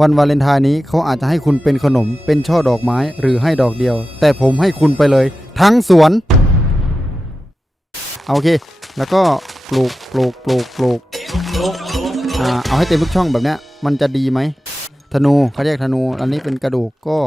วันวาเลนไทน์นี้เขาอาจจะให้คุณเป็นขนม เป็นช่อดอกไม้หรือให้ดอกเดียว แต่ผมให้คุณไปเลย ทั้งสวนเอาโอเค แล้วก็ปลูกปลูกปลูกปลูกอ่าเอาให้เต็มทุกช่องแบบเนี้ยมันจะดีไหมธนูเขาเรียกธนู อันนี้เป็นกระดูกก็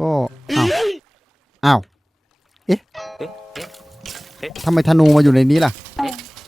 ก็อ้าวอ้าวเอ๊ะทำไมธนูมาอยู่ในนี้ล่ะ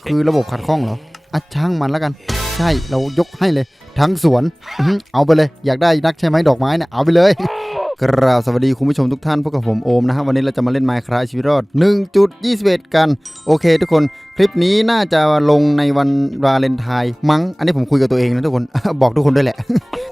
คือระบบขัดข้องเหรออะช่างมันแล้วกัน ใช่เรายกให้เลย ทั้งสวนเอาไปเลย อยากได้นักใช่ไหมดอกไม้เนี่ยเอาไปเลย กราบสวัสดีคุณผู้ชมทุกท่านพบกับผมโอมนะฮะวันนี้เราจะมาเล่น Minecraft ชีวิตรอด 1.21 กัน โอเคทุกคนคลิปนี้น่าจะลงในวันวาเลนไทน์มั้ง อันนี้ผมคุยกับตัวเองนะทุกคน บอกทุกคนด้วยแหละ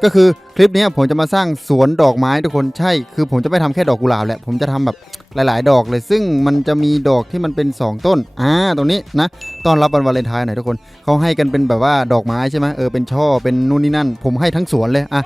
ก็คือคลิปนี้ผมจะมาสร้างสวนดอกไม้ทุกคนใช่ คือผมจะไม่ทำแค่ดอกกุหลาบแหละ ผมจะทำแบบหลาย ๆ ดอกเลย ซึ่งมันจะมีดอกที่มันเป็น 2 ต้น อ่า ตรงนี้นะต้อนรับวันวาเลนไทน์หน่อยทุกคนเขาให้กันเป็นแบบว่าดอกไม้ใช่ไหมเออเป็นช่อเป็นนู่นนี่นั่น ผมให้ทั้งสวนเลยอะ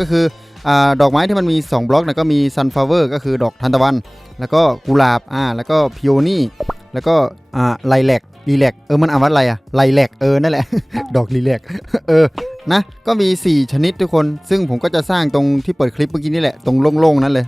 ก็คือ ดอกไม้ที่มันมี 2 บล็อกนะก็มี sunflower ก็คือดอกทานตะวัน แล้วก็กุหลาบอ่าแล้วก็พิโอนี่แล้วก็อ่าไลแลกลีแลกเออมันอ่านว่าอะไรอะไลแลกเออนั่นแหละ ดอกลีแลกเออนะก็มี 4 ชนิดทุกคน ซึ่งผมก็จะสร้างตรงที่เปิดคลิปเมื่อกี้นี่แหละ ตรงโล่งๆ นั่นเลย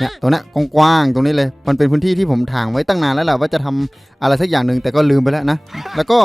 เนี่ยตรงนี้กว้างๆตรงนี้เลย มันเป็นพื้นที่ที่ผมถางไว้ตั้งนานแล้วแหละว่าจะทำอะไรสักอย่างหนึ่งแต่ก็ลืมไปแล้วนะ แล้วก็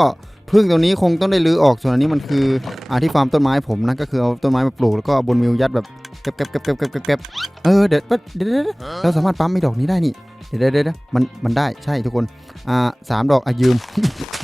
พึ่งตรงนี้คงต้องได้รื้อออกส่วนอันนี้มันคืออาที่ฟาร์มต้นไม้ผมนะก็คือเอาต้นไม้มาปลูกแล้วก็บนมิวยัดแบบ เก็บเก็บเก็บเก็บเก็บเก็บเก็บเออเดี๋ยวเดี๋ยวเดี๋ยวเดี๋ยวเราสามารถปั๊มไอ้ดอกนี้ได้นี่เดี๋ยวเดี๋ยวเดี๋ยวมันมันได้ใช่ทุกคนอ่าสามดอกอะยืม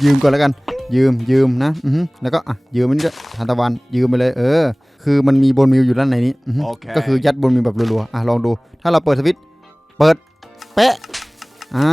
ยืมก่อนแล้วกัน ยืมยืมนะอือฮึแล้วก็อะยืมมันนี้ด้วยทานตะวันยืมไปเลยเออ คือมันมีบนมิวอยู่ด้านในนี้อือฮึโอเคก็คือยัดบนมิวแบบรัวๆอะลองดู ถ้าเราเปิดสวิตช์เปิดเป๊ะอ่า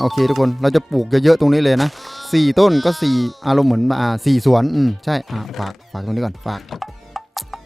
โอเคทุกคนเราจะปลูกเยอะๆตรงนี้เลยนะสี่ต้นก็สี่อารมณ์เหมือนอ่าสี่สวนอืมใช่อ่าฝากฝากตรงนี้ก่อนฝาก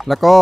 แล้วก็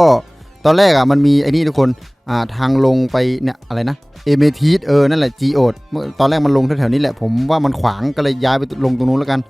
ตอนแรกอะมันมีไอ้นี่ทุกคนอ่าทางลงไปเนี่ยอะไรนะเอเมทีสเออนั่นแหละจีโอดตอนแรกมันลงแถวๆนี้แหละผมว่ามันขวางก็เลยย้ายไปลงตรงนู้นแล้วกัน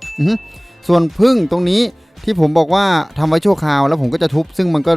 ส่วนพึ่งตรงนี้ที่ผมบอกว่าทำไว้ชั่วคราวแล้วผมก็จะทุบซึ่งมันก็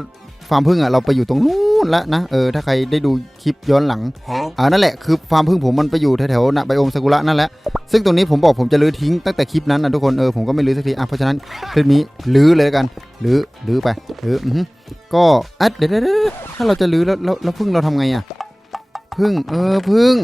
ฟาร์มพึ่งอะเราไปอยู่ตรงนู้นแล้วนะเออถ้าใครได้ดูคลิปย้อนหลังอ่านั่นแหละคือฟาร์มพึ่งผมมันไปอยู่แถวๆนะไบโอมซากุระนั่นแหละซึ่งตรงนี้ผมบอกผมจะลื้อทิ้งตั้งแต่คลิปนั้นนะทุกคนเออผมก็ไม่ลื้อสักทีอะเพราะฉะนั้นคลิปนี้ลื้อเลยแล้วกันลื้อลื้อไปลื้ออือฮึก็อะเดี๋ยวเดี๋ยวเดี๋ยวถ้าเราจะลื้อแล้วแล้วแล้วพึ่งเราทำไงอะพึ่งเออพึ่ง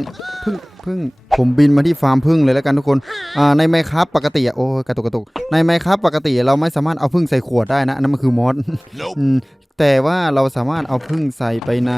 พึ่งพึ่งผมบินมาที่ฟาร์มพึ่งเลยแล้วกันทุกคนอ่าในไมครับปกติอะโอ้ยกระตุกกระตุกในไมครับปกติเราไม่สามารถเอาพึ่งใส่ขวดได้นะอันนั้นมันคือมอส Nope อืม แต่ว่าเราสามารถเอาพึ่งใส่ไปใน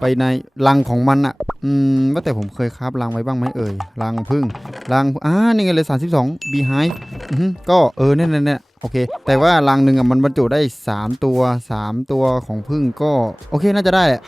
ไปในรังของมันอะอืมว่าแต่ผมเคยคราบรังไว้บ้างไหมเอ่ย รังพึ่ง รัง อ่า นี่ไงเลย32 beehive อือหือก็เออเนี่ยเนี่ยเนี่ยโอเค แต่ว่ารังหนึ่งอะมันบรรจุได้3ตัว3ตัวของพึ่งก็โอเคน่าจะได้แหละ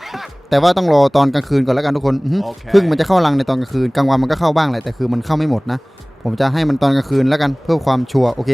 แต่ว่าต้องรอตอนกลางคืนก่อนแล้วกันทุกคนอือหือโอเคพึ่งมันจะเข้ารังในตอนกลางคืน กลางวันมันก็เข้าบ้างแหละแต่คือมันเข้าไม่หมดนะ ผมจะให้มันตอนกลางคืนแล้วกันเพื่อความชัวร์โอเค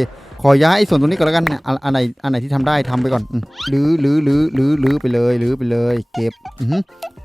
ขอย้ายไอ้ส่วนตรงนี้ก่อนแล้วกันเนี่ยอันอันไหนอันไหนที่ทำได้ทำไปก่อนอืมลื้อลื้อลื้อลื้อลื้อไปเลยลื้อไปเลยเก็บอือหือ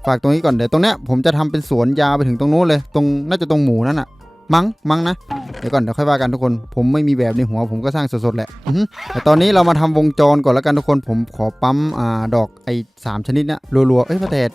ฝากตรงนี้ก่อนเดี๋ยวตรงเนี้ยผมจะทำเป็นสวนยาวไปถึงตรงนู้นเลย ตรงน่าจะตรงหมูนั่นอะมั้งมั้งนะ เดี๋ยวก่อนเดี๋ยวค่อยว่ากันทุกคน ผมไม่มีแบบในหัวผมก็สร้างสดๆแหละอือหือแต่ตอนนี้เรามาทำวงจรก่อนแล้วกันทุกคน ผมขอปั๊มอ่าดอกไอ้สามชนิดเนี้ยรัวๆเอ้ยพระเตด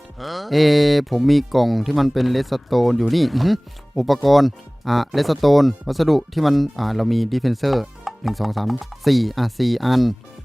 เออผมมีกล่องที่มันเป็นเลสโตนอยู่นี่อือหืออุปกรณ์อ่าเลสโตนวัสดุที่มันอ่าเรามีดิเฟนเซอร์ หนึ่งสองสามสี่อะสี่อัน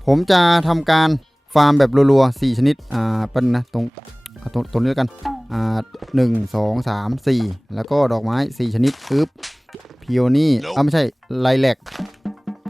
ผมจะทำการฟาร์มแบบรัวๆสี่ชนิด อ่าเป็นนะตรงอะตรงตรงนี้แล้วกัน อ่าหนึ่งสองสามสี่แล้วก็ดอกไม้สี่ชนิดอึ๊บพิโอนี่อ่าไม่ใช่ไลแลก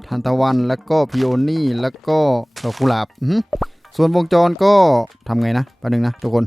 ทานตะวันแล้วก็พิโอนี่แล้วก็ดอกกุหลาบอือหือส่วนวงจรก็ทำไงนะแป๊บนึงนะทุกคน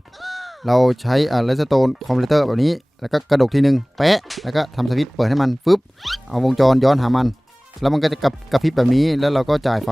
เราใช้อ่าเลสโตนคอมพิวเตอร์แบบนี้ แล้วก็กระดกทีหนึ่งแปะ แล้วก็ทำสวิตช์เปิดให้มันฟึบเอาวงจรย้อนหามัน แล้วมันก็จะกระกระพริบแบบนี้แล้วเราก็จ่ายไฟ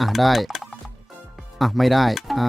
อะได้อะไม่ได้อ่า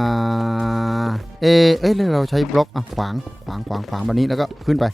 เอะเอ้ยเราใช้บล็อกอะขวางขวางขวางขวางแบบนี้แล้วก็ขึ้นไป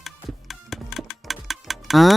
อ่า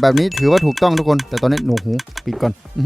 แบบนี้ถือว่าถูกต้องทุกคน แต่ตอนนี้หนูหูปิดก่อนอื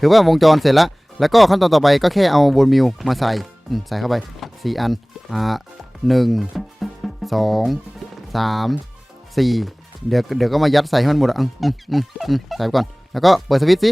ถือว่าวงจรเสร็จแล้ว แล้วก็ขั้นตอนต่อไปก็แค่เอาบนมิวมาใส่อืใส่เข้าไปสี่อันอ่าหนึ่งสองสามสี่ เดี๋ยวเดี๋ยวก็มายัดใส่ให้มันหมดอะอืมอืมอืมอืมใส่ไปก่อน แล้วก็เปิดสวิตช์สิ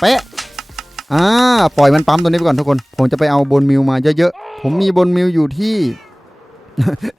เป๊ะอ่าปล่อยมันปั๊มตัวนี้ไปก่อนทุกคน ผมจะไปเอาบนมิวมาเยอะๆ ผมมีบนมิวอยู่ที่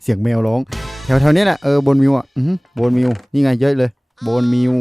เสียงแมวร้อง แถวๆนี้แหละเออบนมิวอะอือบนมิวนี่ไงเยอะเลยบนมิว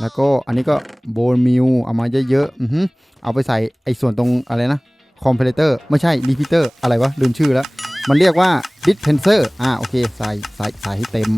แล้วก็อันนี้ก็บนมิวเอามาเยอะๆอือหือเอาไปใส่ไอ้ส่วนตรงอะไรนะคอมเพลเตอร์ไม่ใช่รีพิเตอร์อะไรวะ ลืมชื่อแล้ว มันเรียกว่าดิสเพนเซอร์อ่าโอเค ใส่ใส่ใส่ให้เต็ม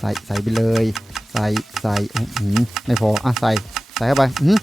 ใส่ใส่ไปเลย ส่ใส่อื้อหือไม่พออะใส่ใส่เข้าไปอื้อหือ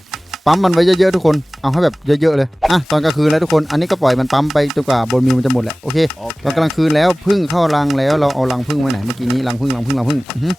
ปั๊มมันไว้เยอะๆทุกคนเอาให้แบบเยอะๆเลยอะตอนกลางคืนแล้วทุกคนอันนี้ก็ปล่อยมันปั๊มไปจนกว่าบนมิวมันจะหมดแหละโอเคตอนกลางคืนแล้วพึ่งเข้ารังแล้วเราเอารังพึ่งไว้ไหนเมื่อกี้นี้รังพึ่งรังพึ่งรังพึ่งอื้อหือ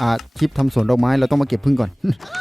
อ่าคลิปทำสวนดอกไม้เราต้องมาเก็บพึ่งก่อน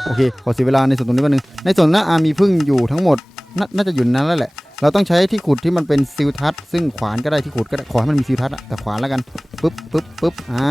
โอเคขอเสียเวลาในส่วนตรงนี้แป๊บนึงในส่วนหน้าอามีพึ่งอยู่ทั้งหมดนาน่าจะอยู่ในนั้นแล้วแหละ เราต้องใช้ที่ขุดที่มันเป็นซิลทัศน์ซึ่งขวานก็ได้ที่ขุดก็ได้ขอให้มันมีซิลทัศน์อะแต่ขวานแล้วกันปึ๊บปึ๊บปึ๊บอ่า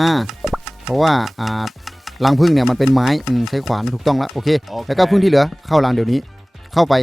เพราะว่าอ่า รังพึ่งเนี่ยมันเป็นไม้อืมใช้ขวานถูกต้องแล้วโอเคแล้วก็พึ่งที่เหลือเข้ารังเดี๋ยวนี้ เข้าไป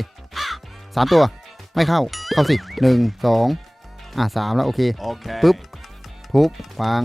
สามตัวไม่เข้าเข้าสิหนึ่งสองอ่าสามแล้วโอเค Okay. ปึ๊บ ทุบวาง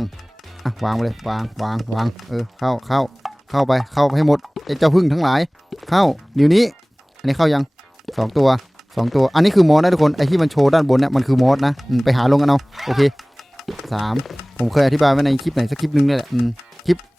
อะวางไปเลยวางวางวางเออเข้าเข้าเข้าไปเข้าไปให้หมดไอ้เจ้าพึ่งทั้งหลาย เข้าเดี๋ยวนี้ อันนี้เข้ายังสองตัวสองตัว อันนี้คือมอสนะทุกคนไอ้ที่มันโชว์ด้านบนเนี่ยมันคือมอสนะอืมไปหาลงกันเอาโอเคสามผมเคยอธิบายไว้ในคลิปไหนสักคลิปหนึงนี่แหละอืมคลิป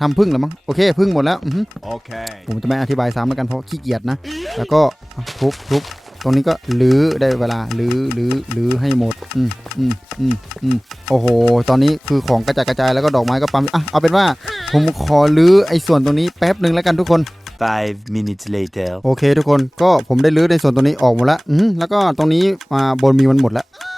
ทำพึ่งเหรือมั้งโอเคพึ่งหมดแล้วอือหือ Okay. ผมจะไม่อธิบายซ้ำแล้วกันเพราะขี้เกียจนะ แล้วก็อะทุบทุบตรงนี้ก็ลื้อได้เวลาลื้อลื้อลื้อให้หมดอืมอืมอืมอืมโอ้โห ตอนนี้คือของกระจายกระจายแล้วก็ดอกไม้ก็ปั๊มอะเอาเป็นว่าผมขอลื้อไอ้ส่วนตรงนี้แป๊บหนึ่งแล้วกันทุกคน Five minutes later. โอเคทุกคนก็ผมได้ลื้อในส่วนตัวนี้ออกหมดแล้วอืมแล้วก็ตรงนี้มาบนมีมันหมดแล้ว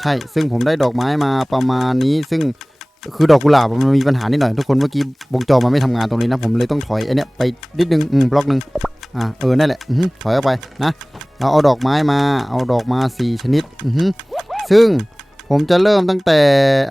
ใช่ ซึ่งผมได้ดอกไม้มาประมาณนี้ ซึ่ง คือดอกกุหลาบมันมีปัญหานิดหน่อยทุกคนเมื่อกี้วงจรมันไม่ทำงานตรงนี้นะผมเลยต้องถอยไอเนี้ยไปนิดนึงอืมบล็อกนึงอ่าเออนั่นแหละอืถอยออกไปนะเราเอาดอกไม้มาเอาดอกมาสี่ชนิดอือซึ่งผมจะเริ่มตั้งแต่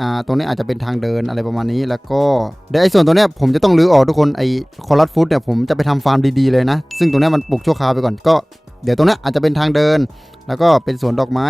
อ่าตรงนี้อาจจะเป็นทางเดินอะไรประมาณนี้แล้วก็เดี๋ยวไอ้ส่วนตัวเนี้ยผมจะต้องรื้อออกทุกคนไอ้คอรัสฟูดเนี่ยผมจะไปทำฟาร์มดีๆเลยนะ ซึ่งตรงเนี้ยมันปลูกชั่วคราวไปก่อนก็ เดี๋ยวตรงเนี้ยอาจจะเป็นทางเดิน แล้วก็เป็นสวนดอกไม้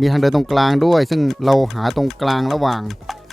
มีทางเดินตรงกลางด้วย ซึ่งเราหาตรงกลางระหว่าง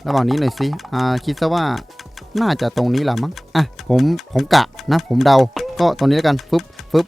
ระหว่างนี้หน่อยสิอ่าคิดซะว่าน่าจะตรงนี้แหละมั้งอะผมผมกะนะ ผมเดาก็ตรงนี้แล้วกันฟึบฟึบ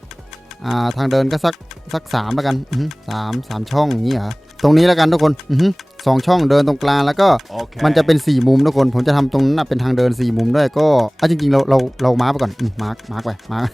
อ่าทางเดินก็สักสักสามแล้วกันอือหือสามสามช่องอย่างนี้เหรอตรงนี้แล้วกันทุกคนอือหือสองช่องเดินตรงกลางแล้วก็ Okay. มันจะเป็น4ี่มุมทุกคน ผมจะทำตรงนั้นนะเป็นทางเดิน4ี่มุมด้วยก็อะจริงๆเราเราเรามาร์กไปก่อนอืมมาร์กมาร์กไปมาร์ก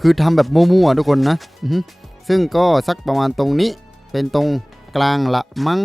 คือทำแบบมั่วๆทุกคนนะอือหือซึ่งก็สักประมาณตรงนี้เป็นตรงกลางละมั้ง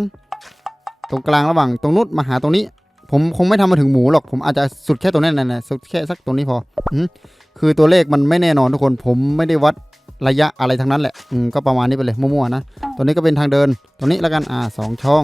ตรงกลางระหว่างตรงนู้นมาหาตรงนี้ ผมคงไม่ทำมาถึงหมูหรอก ผมอาจจะสุดแค่ตรงนี้นั่นนะสุดแค่สักตรงนี้พออืคือตัวเลขมันไม่แน่นอนทุกคน ผมไม่ได้วัดระยะอะไรทั้งนั้นแหละ อืม ก็ประมาณนี้ไปเลยมั่วๆนะ ตัวนี้ก็เป็นทางเดิน ตรงนี้แล้วกัน อ่าสองช่อง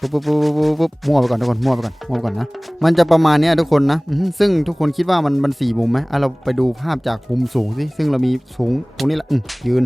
ปุ๊บปุ๊บปุ๊บปุ๊บปุ๊บมั่วไปก่อนทุกคน มั่วไปก่อน มั่วไปก่อนนะ มันจะประมาณนี้ทุกคนนะ ซึ่งทุกคนคิดว่ามันมันสี่มุมไหมอะเราไปดูภาพจากมุมสูงสิ ซึ่งเรามีสูงตรงนี้แหละอืมยืน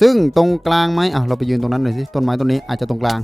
ซึ่งตรงกลางไหมอะเราไปยืนตรงนั้นหน่อยสิ ต้นไม้ต้นนี้อาจจะตรงกลาง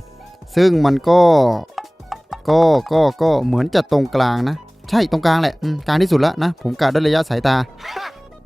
ซึ่งมันก็ก็ก็ก็เหมือนจะตรงกลางนะ ใช่ตรงกลางแหละอืมกลางที่สุดแล้วนะ ผมกะด้วยระยะสายตา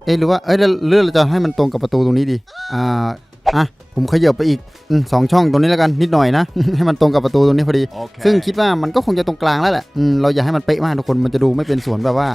เอ๊ะหรือว่าเอ้ยเลื่อนเราจะให้มันตรงกับประตูตรงนี้ดีอ่าอะผมขยับไปอีกอมสองช่องตรงนี้แล้วกันนิดหน่อยนะ ให้มันตรงกับประตูตรงนี้พอดี Okay. ซึ่งคิดว่ามันก็คงจะตรงกลางแล้วแหละอืมเราอย่าให้มันเป๊ะมากทุกคนมันจะดูไม่เป็นสวนแบบว่า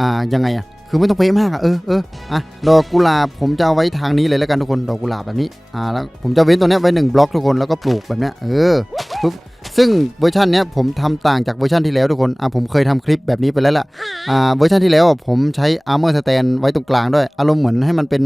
อ่ายังไงอะ คือไม่ต้องเป๊ะมากอะเออเอออะดอกกุหลาบผมจะเอาไว้ทางนี้เลยแล้วกันทุกคนดอกกุหลาบแบบนี้อ่าแล้วผมจะเว้นตรงเนี้ยไว้หนึ่งบล็อกทุกคนแล้วก็ปลูกแบบเนี้ยเออปุ๊บซึ่งเวอร์ชันเนี้ยผมทำต่างจากเวอร์ชันที่แล้วทุกคนอ่าผมเคยทำคลิปแบบนี้ไปแล้วล่ะอ่าเวอร์ชันที่แล้วผมใช้อาร์เมอร์สแตนไว้ตรงกลางด้วย อารมณ์เหมือนให้มันเป็น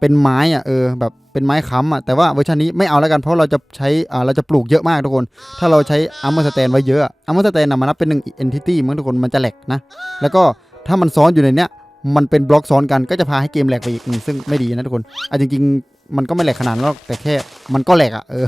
เป็นไม้อะเออแบบเป็นไม้ค้ำอะแต่ว่าเวอร์ชันนี้ไม่เอาแล้วกันเพราะเราจะใช้อ่าเราจะปลูกเยอะมากทุกคน ถ้าเราใช้อาร์เมอร์สแตนไว้เยอะอาร์เมอร์สแตนนะมันนับเป็นหนึ่งเอนทิตี้มั้งทุกคนมันจะแหลกนะแล้วก็ถ้ามันซ้อนอยู่ในเนี้ย มันเป็นบล็อกซ้อนกันก็จะพาให้เกมแหลกไปอีกซึ่งไม่ดีนะทุกคนอะจริง ๆ มันก็ไม่แหลกขนาดนั้นหรอกแต่แค่มันก็แหลกอะเออ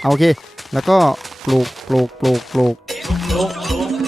เอาโอเค แล้วก็ปลูกปลูกปลูกปลูก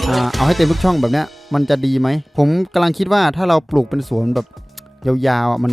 อ่าเอาให้เต็มทุกช่องแบบเนี้ยมันจะดีไหม ผมกำลังคิดว่าถ้าเราปลูกเป็นสวนแบบยาวๆอะมัน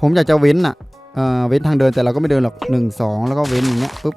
ผมอยากจะเว้นอะเออเว้นทางเดินแต่เราก็ไม่เดินหรอกหนึ่งสองแล้วก็เว้นอย่างเงี้ยปุ๊บ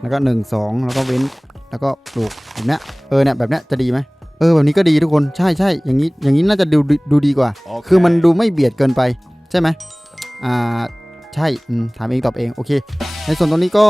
แล้วก็หนึ่งสองแล้วก็เว้นแล้วก็ปลูกแบบเนี้ยเออเนี่ยแบบเนี้ยจะดีไหม เออแบบนี้ก็ดีทุกคนใช่ใช่อย่างนี้อย่างนี้น่าจะดูดูดูดีกว่า Okay. คือมันดูไม่เบียดเกินไปใช่ไหมอ่าใช่อืมถามเองตอบเองโอเค ในส่วนตรงนี้ก็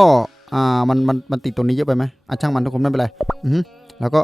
อ่ามันมันมันติดตรงนี้เยอะไปไหมอะช่างมันทุกคนไม่เป็นไรอือฮึแล้วก็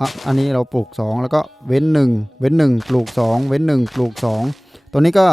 อะอันนี้เราปลูก 2 แล้วก็เว้น 1 เว้น 1 ปลูก 2 เว้น 1 ปลูก 2 ตัวนี้ก็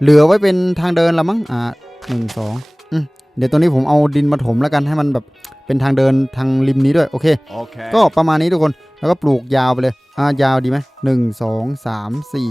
เหลือไว้เป็นทางเดินละมั้งอ่าหนึ่งสองอืม เดี๋ยวตัวนี้ผมเอาดินมาถมแล้วกันให้มันแบบเป็นทางเดินทางริมนี้ด้วยโอเค Okay. ก็ประมาณนี้ทุกคนแล้วก็ปลูกยาวไปเลยอ่ายาวดีไหมหนึ่งสองสามสี่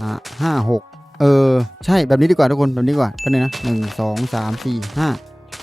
อ่าห้าหกเออใช่แบบนี้ดีกว่าทุกคนแบบนี้ดีกว่าแป๊บนึงนะหนึ่งสองสามสี่ห้า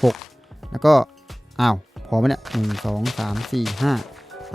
หกแล้วก็อ้าวพอไหมเนี่ยหนึ่งสองสามสี่ห้า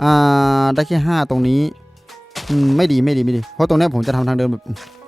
อ่าได้แค่ห้าตรงนี้อืมไม่ดีไม่ดีไม่ดี เพราะตรงเนี้ยผมจะทำทางเดินแบบ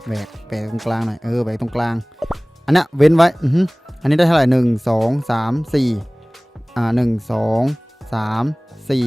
แหวกแหวกตรงกลางหน่อยเออแหวกตรงกลาง อันเนี้ยเว้นไว้อือฮึ อันนี้ได้เท่าไหร่หนึ่งสองสามสี่อ่าหนึ่งสองสามสี่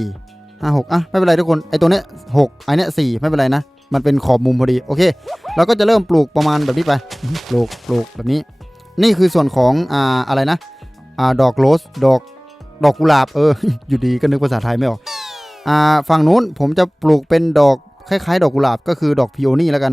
ห้าหกอะไม่เป็นไรทุกคนไอ้ตัวเนี้ยหกไอ้เนี้ยสี่ไม่เป็นไรนะ มันเป็นขอบมุมพอดีโอเคเราก็จะเริ่มปลูกประมาณแบบนี้ไปปลูกปลูกแบบนี้ นี่คือส่วนของอ่าอะไรนะอ่าดอกโรสดอกดอกกุหลาบเอออยู่ดีก็นึกภาษาไทยไม่ออกอ่าฝั่งนู้นผมจะปลูกเป็นดอกคล้ายๆ ดอกกุหลาบก็คือดอกพิโอนี่แล้วกัน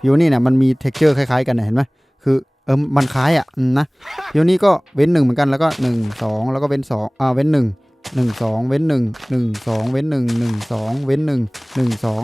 พิโอนี่เนี่ยมันมีเท็กเจอร์คล้ายๆกันนะเห็นไหมคือ เออมันคล้ายอะนะพิโอนี่ก็เว้นหนึ่งเหมือนกันแล้วก็หนึ่งสองแล้วก็เว้นสองอ่าเว้นหนึ่งหนึ่งสองเว้นหนึ่งหนึ่งสองเว้นหนึ่งหนึ่งสองเว้นหนึ่งหนึ่งสอง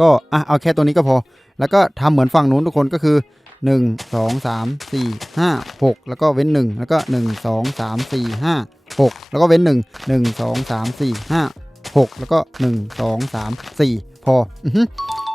ก็อะเอาแค่ตัวนี้ก็พอ แล้วก็ทำเหมือนฝั่งนู้นทุกคนก็คือ1 2 3 4 5 6แล้วก็เว้น1แล้วก็1 2 3 4 5 6แล้วก็เว้น1 1 2 3 4 5 6แล้วก็1 2 3 4พออือฮึ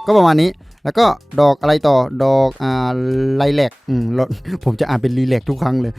ก็ประมาณนี้ แล้วก็ดอกอะไรต่อดอกอ่าไลแลกอืมเราผมจะอ่านเป็นรีแลกทุกครั้งเลย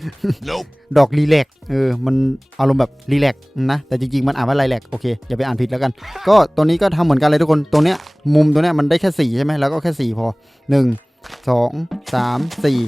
ดอกรีแลกเออมันอารมณ์แบบรีแลกนะแต่จริงๆมันอ่านว่าไลแลกโอเคอย่าไปอ่านผิดแล้วกัน ก็ตัวนี้ก็ทำเหมือนกันเลยทุกคนตัวเนี้ยมุมตัวเนี้ยมันได้แค่สี่ใช่ไหมแล้วก็แค่สี่พอหนึ่งสองสามสี่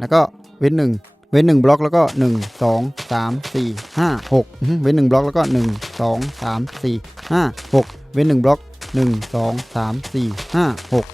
แล้วก็เว้นหนึ่งเว้นหนึ่งบล็อกแล้วก็หนึ่งสองสามสี่ห้าหกอื้อหือเว้นหนึ่งบล็อกแล้วก็หนึ่งสองสามสี่ห้าหกเว้นหนึ่งบล็อกหนึ่งสองสามสี่ห้าหก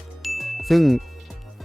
ซึ่ง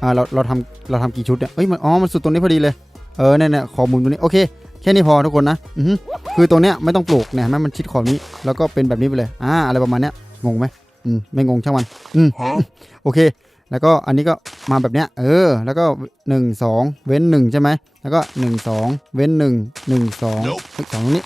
อ่าเราเราทำเราทำกี่ชุดเนี่ยเอ้ยมันอ๋อมันสุดตรงนี้พอดีเลยเออเนี่ยเนี่ยขอมุมตรงนี้โอเคแค่นี้พอทุกคนนะอือหือคือตรงเนี้ยไม่ต้องปลูกเนี่ยเห็นไหมมันชิดขอบนี้แล้วก็เป็นแบบนี้ไปเลยอ่าอะไรประมาณเนี้ยงงไหมอืมไม่งงช่างมันอืมโอเค แล้วก็อันนี้ก็มาแบบเนี้ยเออ แล้วก็หนึ่งสองเว้นหนึ่งใช่ไหมแล้วก็หนึ่งสองเว้นหนึ่งหนึ่งสองเฮ้ยสองตรงนี้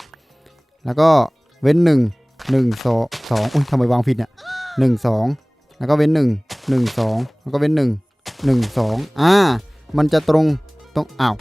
แล้วก็เว้นหนึ่งหนึ่งสองสองอุ้ยทำไมวางผิดเนี่ยหนึ่งสอง แล้วก็เว้นหนึ่งหนึ่งสองแล้วก็เว้นหนึ่งหนึ่งสองอ่า มันจะตรงตรงอ้าว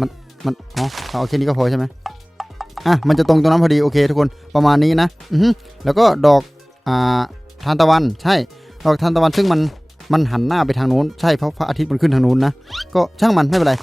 มันมันอ๋อเอาแค่นี้ก็พอใช่ไหมอะมันจะตรงตรงนั้นพอดีโอเค ทุกคนประมาณนี้นะอือแล้วก็ดอกอ่าทานตะวันใช่ ดอกทานตะวันซึ่งมันมันหันหน้าไปทางนู้นใช่เพราะพระอาทิตย์มันขึ้นทางนู้นนะก็ช่างมันไม่เป็นไร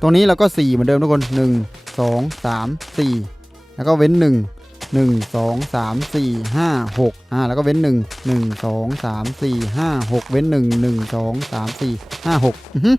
ตรงนี้เราก็ 4 เหมือนเดิมทุกคน 1 2 3 4 แล้วก็เว้น 1 1 2 3 4 5 6อ่าแล้วก็เว้น 1 1 2 3 4 5 6 เว้น 1 1 2 3 4 5 6อือฮึ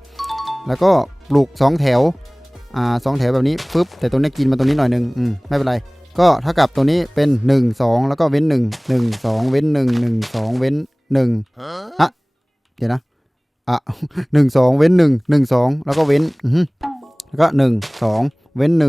แล้วก็ปลูก 2 แถวอ่าสองแถวแบบนี้ปึ๊บแต่ตรงนี้กินมาตรงนี้หน่อยหนึงอืมไม่เป็นไร ก็เท่ากับตัวนี้เป็น 1 2 แล้วก็เว้น 1 1 2 เว้น 1 1 2 เว้น1อะเดี๋ยวนะอะ1 2เว้น1 1 2แล้วก็เว้นอืแล้วก็1 2เว้น1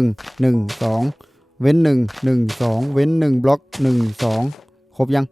1 2 เว้น 1 1 2 เว้น 1 บล็อก 1 2 ครบยัง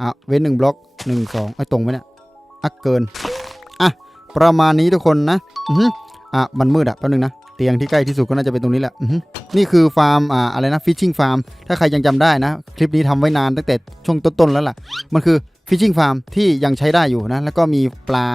อะ เว้น 1 บล็อก 1 2ไอ้ตรงไหมเนี่ยอะเกิน อะ ประมาณนี้ทุกคนนะอืออะ มันมืดอะแป๊บนึงนะ เตียงที่ใกล้ที่สุดก็น่าจะเป็นตรงนี้แหละอือนี่คือฟาร์ม อ่า อะไรนะ ฟิชชิงฟาร์ม ถ้าใครยังจำได้นะ คลิปนี้ทำไว้นานตั้งแต่ช่วงต้นๆแล้วล่ะ มันคือฟิชชิงฟาร์มที่ยังใช้ได้อยู่นะ แล้วก็มีปลา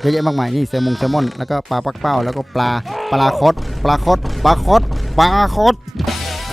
เยอะแยะมากมายนี่แซลมงแซลมอน แล้วก็ปลาปักเป้า แล้วก็ปลาปลาคอสปลาคอสปลาคอสปลาคอส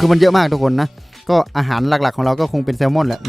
คือมันเยอะมากทุกคนนะ ก็อาหารหลักๆของเราก็คงเป็นแซลมอนแหละ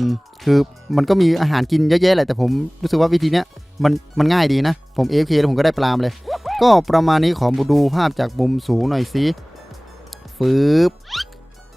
คือมันก็มีอาหารกินเยอะแยะแหละแต่ผมรู้สึกว่าวิธีเนี้ยมันมันง่ายดีนะ ผม AFK แล้วผมก็ได้ปลามาเลย ก็ประมาณนี้ขอดูภาพจากมุมสูงหน่อยสิฟืบ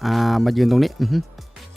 อ่ามายืนตรงนี้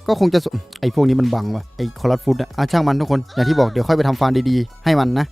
ก็คงจะสไอ้พวกนี้มันบังว่ะไอ้คอรัสฟูดอะอะช่างมันทุกคนอย่างที่บอกเดี๋ยวค่อยไปทำฟาร์มดีๆให้มันนะ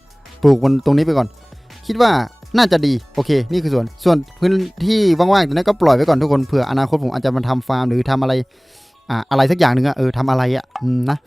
ปลูกมันตรงนี้ไปก่อน คิดว่า น่าจะดีโอเค นี่คือส่วนส่วนพื้นที่ว่างๆตรงนี้ก็ปล่อยไว้ก่อนทุกคนเผื่ออนาคตผมอาจจะมาทำฟาร์มหรือทำอะไรอ่าอะไรสักอย่างหนึ่งอะเออทำอะไรอะนะ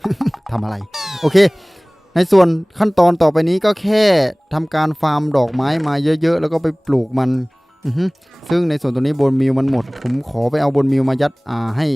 ทำอะไร โอเค ในส่วนขั้นตอนต่อไปนี้ก็แค่ทำการฟาร์มดอกไม้มาเยอะ ๆ แล้วก็ไปปลูกมันซึ่งในส่วนตัวนี้บนมิวมันหมด ผมขอไปเอาบนมิวมายัดอ่าให้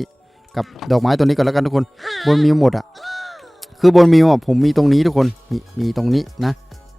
กับดอกไม้ตัวนี้ก่อนแล้วกันทุกคนบนมิวหมดอะคือบนมิวอะผมมีตรงนี้ทุกคนมีมีตรงนี้นะ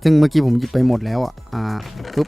ซึ่งเมื่อกี้ผมหยิบไปหมดแล้วอะอ่าปุ๊บ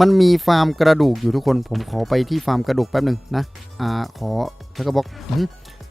มันมีฟาร์มกระดูกอยู่ทุกคน ผมขอไปที่ฟาร์มกระดูกแป๊บหนึ่งนะอ่าขอแล้วก็บล็อกอื้อหือ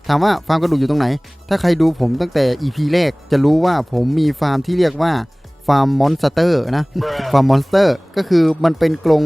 ถามว่าฟาร์มกระดูกอยู่ตรงไหน ถ้าใครดูผมตั้งแต่ EP แรกจะรู้ว่าผมมีฟาร์มที่เรียกว่าฟาร์มมอนสเตอร์นะฟาร์มมอนสเตอร์ก็คือมันเป็นกรง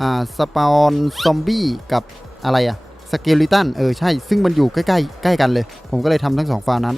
อ่าสปอนซอมบี้กับอะไรอะสเกลิตันเออใช่ ซึ่งมันอยู่ใกล้ๆใกล้กันเลย ผมก็เลยทำทั้งสองฟาร์มนั้น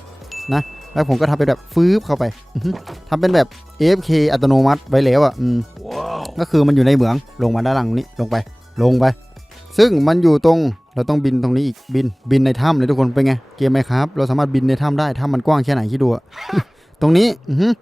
นะ แล้วผมก็ทำเป็นแบบฟืบเข้าไปอื้อหือทำเป็นแบบ AFK อัตโนมัติไว้แล้วอะอืมก็คือมันอยู่ในเหมืองลงมาด้านหลังนี้ลงไปลงไป ซึ่งมันอยู่ตรงเราต้องบินตรงนี้อีกบินบินในถ้ำเลยทุกคนเป็นไงเกมไหมครับ เราสามารถบินในถ้ำได้ถ้ำมันกว้างแค่ไหนคิดดูอะตรงนี้อือหือ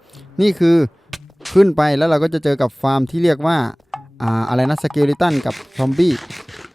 นี่คือขึ้นไปแล้วเราก็จะเจอกับฟาร์มที่เรียกว่าอ่าอะไรนะสเกลิตันกับซอมบี้อืม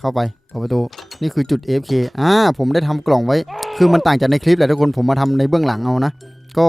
เข้าไปเปิดประตูนี่คือจุด AFK อ่าผมได้ทำกล่องไว้ คือมันต่างจากในคลิปแหละทุกคนผมมาทำในเบื้องหลังเอานะก็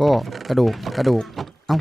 ก็กระดูกกระดูกเอ้า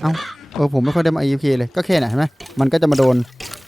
เอ้าเออผมไม่ค่อยได้มา AFK เลยก็แค่ไหนะเห็นไหมมันก็จะมาโดน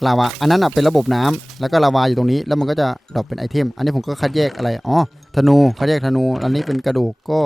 ลาวาอันนั้นอะเป็นระบบน้ำแล้วก็ลาวาอยู่ตรงนี้ แล้วมันก็จะดรอปเป็นไอเทม อันนี้ผมก็คัดแยกอะไรอ๋อธนูคัดแยกธนู อันนี้เป็นกระดูกก็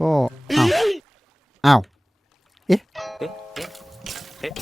ก็อ้าวอ้าวเอ๊ะ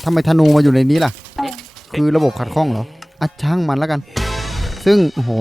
ทำไมธนูมาอยู่ในนี้ล่ะ คือระบบขัดข้องเหรออะช่างมันแล้วกัน ซึ่งโอ้โห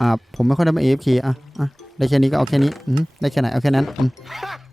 อ่าผมไม่ค่อยได้มา AFK อะอะได้แค่นี้ก็เอาแค่นี้อืมได้แค่ไหนเอาแค่นั้นอืม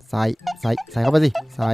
ใส่ใส่ใส่เข้าไปสิใส่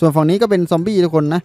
ส่วนฝั่งนี้ก็เป็นซอมบี้ทุกคนนะ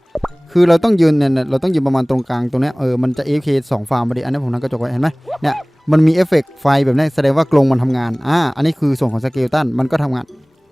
คือเราต้องยืนเนี่ยเราต้องยืนประมาณตรงกลางตรงเนี้ยเออมันจะ AFK สองฟาร์มพอดีอันนี้ผมนั่งกระจกไว้เห็นไหมเนี่ยมันมีเอฟเฟกต์ไฟแบบนี้แสดงว่ากรงมันทำงานอ่าอันนี้คือส่วนของสเกลตันมันก็ทำงาน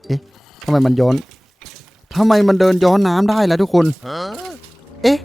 เอ๊ะทำไมมันย้อนทำไมมันเดินย้อนน้ำได้ล่ะทุกคน เอ๊ะ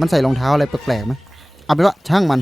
มันใส่รองเท้าอะไรแปลกๆไหมเอาเป็นว่าช่างมัน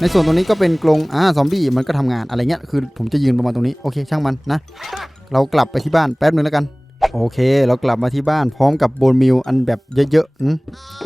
ในส่วนตรงนี้ก็เป็นกรงอ่าซอมบี้มันก็ทำงานอะไรเงี้ยคือผมจะยืนประมาณตรงนี้โอเคช่างมันนะ เรากลับไปที่บ้านแป๊บนึงแล้วกัน โอเค เรากลับมาที่บ้านพร้อมกับโบนมิลอันแบบเยอะๆอืม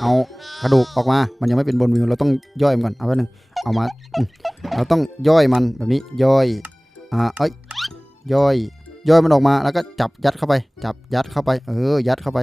เอากระดูกออกมา มันยังไม่เป็นโบนมิลเราต้องย่อยมันก่อนเอาแป๊บนึงเอามาเราต้องย่อยมันแบบนี้ย่อยอ่าเอ้ยย่อยย่อยมันออกมาแล้วก็จับยัดเข้าไป จับยัดเข้าไป เออ ยัดเข้าไป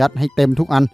ยัดให้เต็มทุกอัน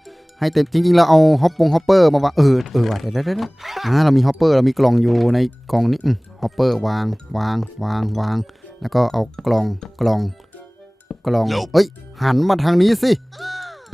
ให้เต็มจริงๆเราเอาฮอปปงฮอปเปอร์มาวางเออเออว่ะเดี๋ยวเดี๋ยวเดี๋ยวอ่าเรามีฮอปเปอร์เรามีกล่องอยู่ในกล่องนี้ฮอปเปอร์วางวางวางวาง แล้วก็เอากล่องกล่อง กล่องเอ้ยหันมาทางนี้สิ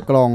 กล่อง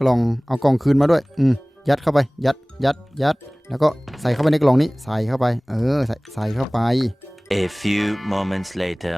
กล่องเอากล่องคืนมาด้วย อืมยัดเข้าไป ยัดยัดยัด แล้วก็ใส่เข้าไปในกล่องนี้ ใส่เข้าไป เออ ใส่ใส่เข้าไป A few moments later.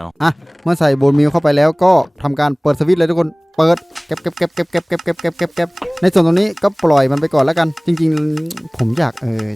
เมื่อใส่โบนมิลเข้าไปแล้วก็ทำการเปิดสวิตช์เลยทุกคน เปิดเก็บเก็บเก็บเก็บเก็บเก็บเก็บเก็บเก็บเก็บในส่วนตรงนี้ก็ปล่อยมันไปก่อนแล้วกัน จริง ๆ ผมอยากเออ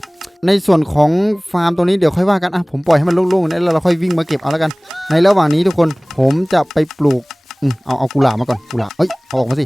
ในส่วนของฟาร์มตรงนี้เดี๋ยวค่อยว่ากัน อะ ผมปล่อยให้มันโล่งๆแล้วเราค่อยวิ่งมาเก็บเอาแล้วกัน ในระหว่างนี้ทุกคน ผมจะไปปลูกอืมเอาเอากุหลาบมาก่อน กุหลาบเอ้ย เอาออกมาสิ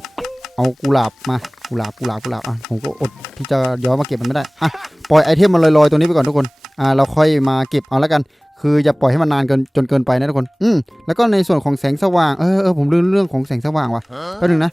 เอากุหลาบมา กุหลาบ กุหลาบ กุหลาบ อะ ผมก็อดที่จะย้อนมาเก็บมันไม่ได้ อะ ปล่อยไอเทมมันลอยๆ ตรงนี้ไปก่อนทุกคน อ่า เราค่อยมาเก็บเอาแล้วกัน คืออย่าปล่อยให้มันนานเกินจนเกินไปนะทุกคน อืมแล้วก็ในส่วนของแสงสว่าง เออเออผมลืมเรื่องของแสงสว่างว่ะแป๊บนึงนะ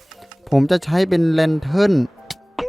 ผมจะใช้เป็นแลนเทิร์น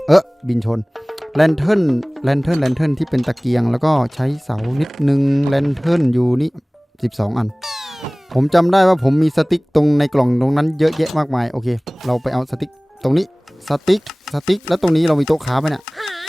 เออบินชน แลนเทิร์น แลนเทิร์น แลนเทิร์นที่เป็นตะเกียง แล้วก็ใช้เสานิดนึง แลนเทิร์นอยู่นี่12 อัน ผมจำได้ว่าผมมีสติ๊กตรงในกล่องตรงนั้นเยอะแยะมากมาย โอเค เราไปเอาสติ๊กตรงนี้ สติ๊ก สติ๊ก แล้วตรงนี้เรามีโต๊ะค้าไหมเนี่ย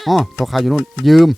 อ๋อ โต๊ะค้าอยู่นู่น ยืม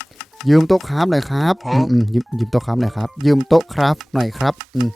ยืมโต๊ะคราฟหน่อยครับอืมอืมยืมยืมโต๊ะคราฟหน่อยครับ ยืมโต๊ะคราฟหน่อยครับอืม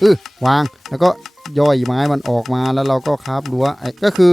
เออวางแล้วก็ย่อยไม้มันออกมาแล้วเราก็คราฟรั้วไอ้ก็คือ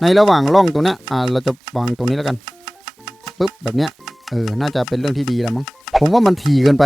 ในระหว่างร่องตรงเนี้ยอ่าเราจะวางตรงนี้แล้วกันปุ๊บแบบเนี้ยเออน่าจะเป็นเรื่องที่ดีแล้วมั้งผมว่ามันถี่เกินไป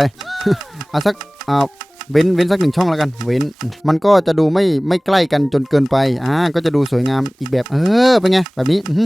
เอาสักอ่าเว้นเว้นสักหนึ่งช่องแล้วกัน เว้นอืมมันก็จะดูไม่ไม่ใกล้กันจนเกินไปอ่าก็จะดูสวยงามอีกแบบเออเป็นไงแบบนี้อือฮึ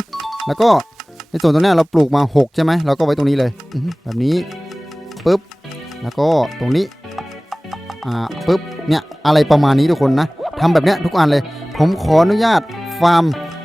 แล้วก็ ในส่วนตรงนี้เราปลูกมา 6 ใช่ไหมเราก็ไว้ตรงนี้เลยแบบนี้ปุ๊บแล้วก็ตรงนี้อ่าปุ๊บเนี่ยอะไรประมาณนี้ทุกคนนะทำแบบเนี้ยทุกอันเลย ผมขออนุญาตฟาร์ม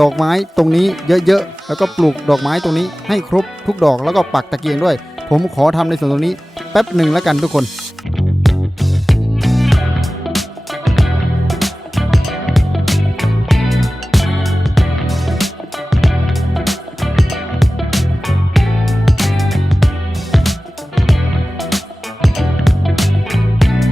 ดอกไม้ตรงนี้เยอะๆ แล้วก็ปลูกดอกไม้ตรงนี้ให้ครบทุกดอกแล้วก็ปักตะเกียงด้วย ผมขอทำในส่วนตรงนี้แป๊บหนึ่งแล้วกันทุกคน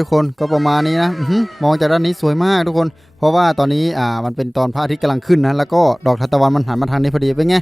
ทุกคนก็ประมาณนี้นะอมองจากด้านนี้สวยมากทุกคน เพราะว่าตอนนี้อ่ามันเป็นตอนพระอาทิตย์กำลังขึ้นนะแล้วก็ดอกทานตะวันมันหันมาทางนี้พอดีเป็นไง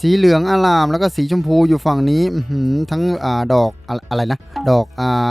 สีเหลืองอาลาม แล้วก็สีชมพูอยู่ฝั่งนี้อทั้งอ่าดอกอะอะไรนะ ดอกอ่า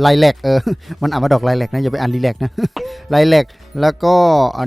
ไลแลกเออ มันอ่านว่าดอกไลแลกนะอย่าไปอ่านลีแลกนะไลแลกแล้วก็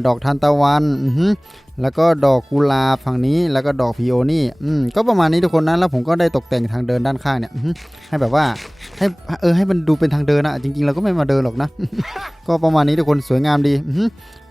ดอกทานตะวันอือแล้วก็ดอกกุหลาบฝั่งนี้แล้วก็ดอกพิโอนี่อืมก็ประมาณนี้ทุกคนนะแล้วผมก็ได้ตกแต่งทางเดินด้านข้างเนี่ยให้แบบว่าให้เออให้มันดูเป็นทางเดินอะจริงๆเราก็ไม่มาเดินหรอกนะ ก็ประมาณนี้ทุกคนสวยงามดีอื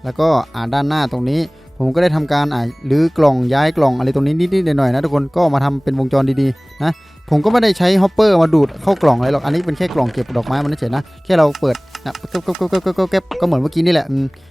แล้วก็อ่าด้านหน้าตรงนี้ ผมก็ได้ทำการอ่าหรือกล่องย้ายกล่องอะไรตรงนี้นิดๆหน่อยๆนะทุกคนก็มาทำเป็นวงจรดีๆนะ ผมก็ไม่ได้ใช้ฮอปเปอร์มาดูดเข้ากล่องอะไรหรอก อันนี้เป็นแค่กล่องเก็บดอกไม้มันเฉยนะ แค่เราเปิดนะก็ก็ก็ก็ก็ก็ก็เหมือนเมื่อกี้นี่แหละ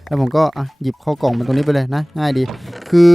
แล้วผมก็อะหยิบเข้ากล่องมันตรงนี้ไปเลยนะ ง่ายดี คือ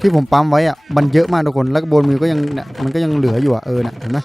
ที่ผมปั๊มไว้อะ มันเยอะมากทุกคน แล้วบนมือก็ยังเนี่ยมันก็ยังเหลืออยู่อะ เออน่ะเห็นไหม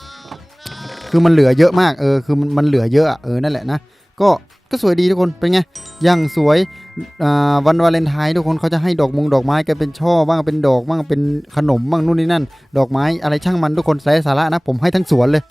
คือมันเหลือเยอะมาก เออ คือมันมันเหลือเยอะอะ เออ นั่นแหละนะ ก็ ก็สวยดีทุกคน เป็นไง ยังสวย วันวาเลนไทน์ทุกคนเขาจะให้ดอกมงดอกไม้กันเป็นช่อบ้างเป็นดอกบ้างเป็นขนมบ้างนู่นนี่นั่น ดอกไม้อะไรช่างมันทุกคนไร้สาระนะ ผมให้ทั้งสวนเลย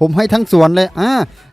ผมให้ทั้งสวนเลยอ่า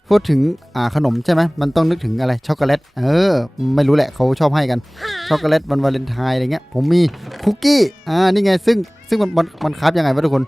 พูดถึงอ่าขนมใช่ไหมมันต้องนึกถึงอะไรช็อกโกแลตเออ ไม่รู้แหละเขาชอบให้กันช็อกโกแลตวันวาเลนไทน์อะไรเงี้ยผมมีคุกกี้อ่านี่ไงซึ่งซึ่งมันมันมันคราฟยังไงวะทุกคน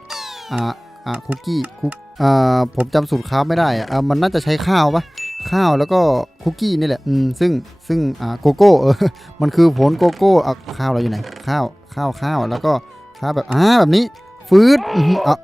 อ่าอ่าคุกกี้คุกอ่าผมจำสูตรคราฟไม่ได้อะอ่ามันน่าจะใช้ข้าวปะ ข้าวแล้วก็คุกกี้นี่แหละ อืม ซึ่งซึ่งอ่าโกโก้เออ มันคือผลโกโก้เอาข้าวเราอยู่ไหน ข้าว ข้าว ข้าว แล้วก็ข้าวแบบ อ่า แบบนี้ ฟืดอะ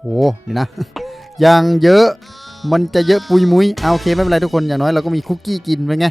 โหนี่นะ อย่างเยอะ มันจะเยอะปุยมุยเอาโอเคไม่เป็นไรทุกคน อย่างน้อยเราก็มีคุกกี้กินเป็นไง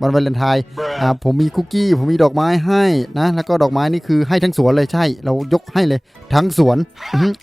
วันวาเลนไทน์ อ่า ผมมีคุกกี้ ผมมีดอกไม้ให้นะ แล้วก็ดอกไม้นี่คือให้ทั้งสวนเลย ใช่ เรายกให้เลย ทั้งสวน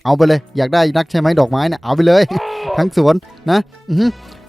เอาไปเลย อยากได้นักใช่ไหมดอกไม้เนี่ย เอาไปเลย ทั้งสวนนะอื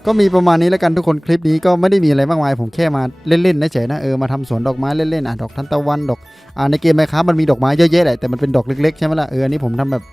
ก็มีประมาณนี้แล้วกันทุกคนคลิปนี้ก็ไม่ได้มีอะไรมากมาย ผมแค่มาเล่นๆนะเฉยนะเออมาทำสวนดอกไม้เล่นๆอะดอกทันตะวันดอกอ่าในเกมไมค้ามันมีดอกไม้เยอะแยะแหละแต่มันเป็นดอกเล็กๆใช่ไหมล่ะเอออันนี้ผมทำแบบ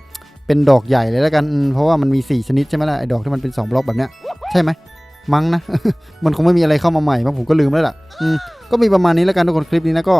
เป็นดอกใหญ่เลยแล้วกันเพราะว่ามันมี 4 ชนิดใช่ไหมล่ะไอ้ดอกที่มันเป็น 2 บล็อกแบบเนี้ยใช่ไหมมั้งนะมันคงไม่มีอะไรเข้ามาใหม่เพราะผมก็ลืมแล้วล่ะอืมก็มีประมาณนี้แล้วกันทุกคนคลิปนี้นะก็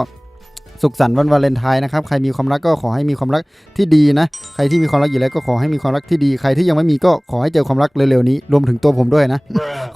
สุขสันต์วันวาเลนไทน์นะครับ ใครมีความรักก็ขอให้มีความรักที่ดีนะ ใครที่มีความรักอยู่แล้วก็ขอให้มีความรักที่ดี ใครที่ยังไม่มีก็ขอให้เจอความรักเร็วๆนี้ รวมถึงตัวผมด้วยนะ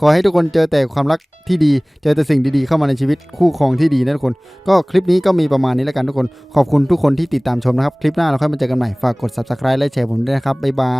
ขอให้ทุกคนเจอแต่ความรักที่ดี เจอแต่สิ่งดีๆเข้ามาในชีวิตคู่ครองที่ดีนะทุกคน ก็คลิปนี้ก็มีประมาณนี้แล้วกันทุกคน ขอบคุณทุกคนที่ติดตามชมนะครับ คลิปหน้าเราค่อยมาเจอกันใหม่ ฝากกด subscribe และแชร์ผมด้วยนะครับ บ๊ายบา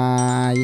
ย